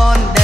con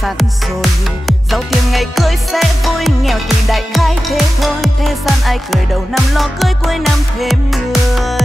sẵn rồi. Giàu tiền ngày cưới sẽ vui, nghèo thì đại khai thế thôi. Thế gian ai cười đầu năm lo, cưới cuối năm thêm người.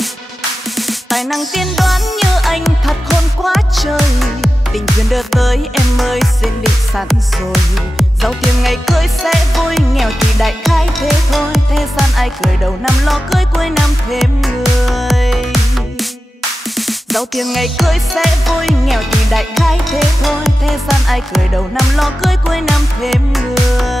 ai cười đầu năm lo cưới cuối năm thêm người.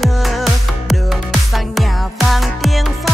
Trời đường sang nhà vàng tiếng pháo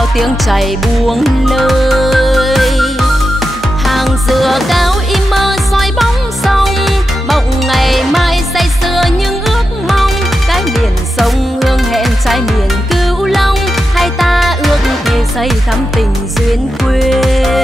bao tiếng chảy buông lơi hàng dừa cao im mơ soi bóng sông, mộng ngày mai say sưa những ước mong. Cái miền sông hương hẹn trái miền cửu long, hai ta ước thề xây thắm tình duyên quê.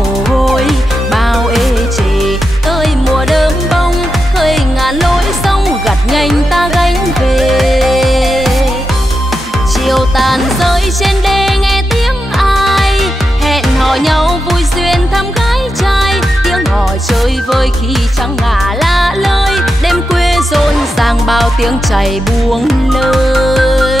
Tiếng chảy buông lời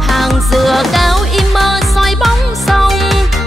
hàng dừa cao im mơ soi bóng sông,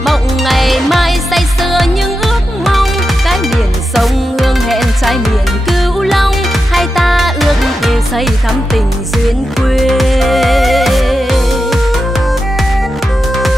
mộng ngày mai say sưa những ước mong. Cái miền sông hương hẹn trai miền cửu long, hai ta ước thề xây thắm tình duyên quê.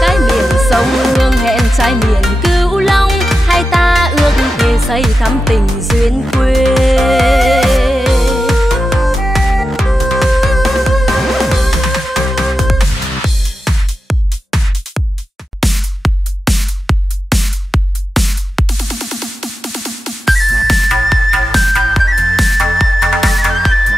Cái miền sông hương hẹn trai miền cửu long, hai ta ước thề xây thắm tình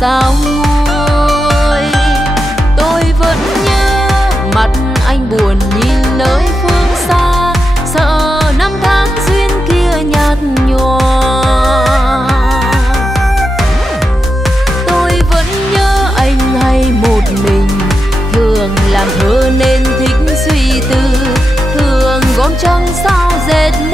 sao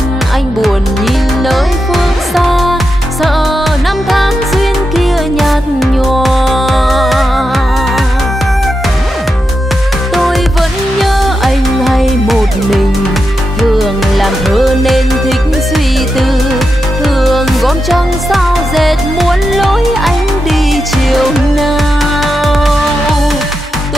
mắt anh buồn nhìn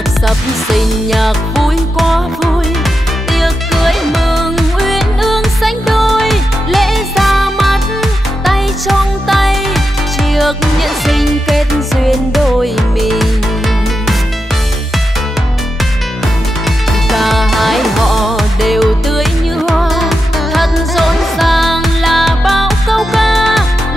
nhạc sắp sinh nhạc vui quá vui.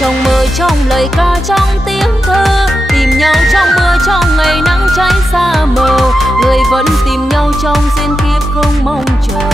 Trong mơ trong lời ca trong tiếng thơ, tìm nhau trong mưa trong ngày nắng cháy xa mờ. Người vẫn tìm nhau trong duyên kiếp không mong chờ,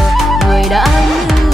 người đã như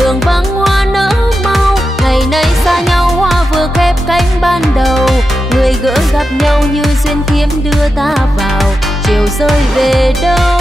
đường vắng hoa nở mau. Ngày nay xa nhau, hoa vừa khép cánh ban đầu. Người gỡ gặp nhau như duyên kiếm đưa ta vào. Chiều rơi về đâu?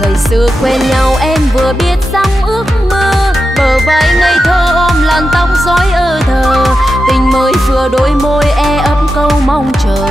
Ngày xưa quen nhau, em vừa biết rằng ước mơ. Bờ vai ngây thơ ôm làn tóc rối ơ thờ. Tình mới vừa đôi môi e ấp câu mong chờ.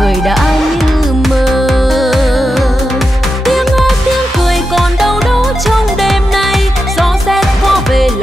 Người đã như mơ.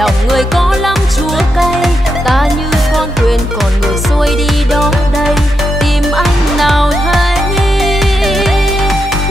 Lòng người có lắm chúa cay ta như con thuyền còn người xuôi đi đó đây. Tìm anh nào thấy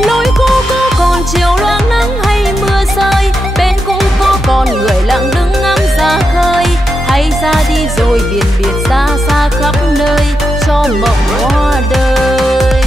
lối cũ có còn chiều loang nắng hay mưa rơi. Bên cũ có còn người lặng đứng ngắm ra khơi. Hay ra đi rồi biển biệt xa xa khắp nơi. Cho mộng hoa đời.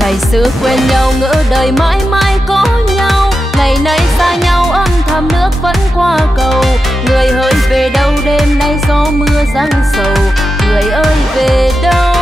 Ngày xưa quen nhau, ngỡ đời mãi mãi có nhau. Ngày nay xa nhau, âm thầm nước vẫn qua người ơi, về đâu đêm nay gió mưa giăng sầu? Người ơi, về đâu?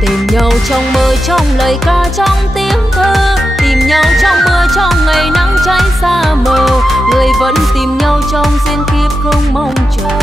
Tìm nhau trong mơ, trong lời ca, trong tiếng thơ. Tìm nhau trong mưa, trong ngày nắng cháy xa mờ. Người vẫn tìm nhau trong duyên kiếp không mong chờ.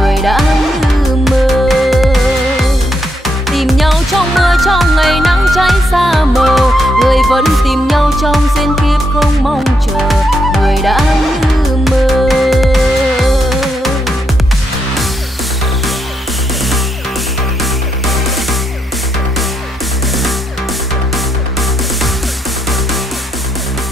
Người đã như mơ. Tìm nhau trong mưa, trong ngày nắng cháy xa mờ. Người vẫn tìm nhau trong duyên kiếp không mong chờ. Người đã như